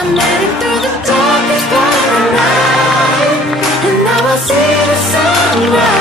I'm heading through the darkest part of the night. And now I see the sunrise.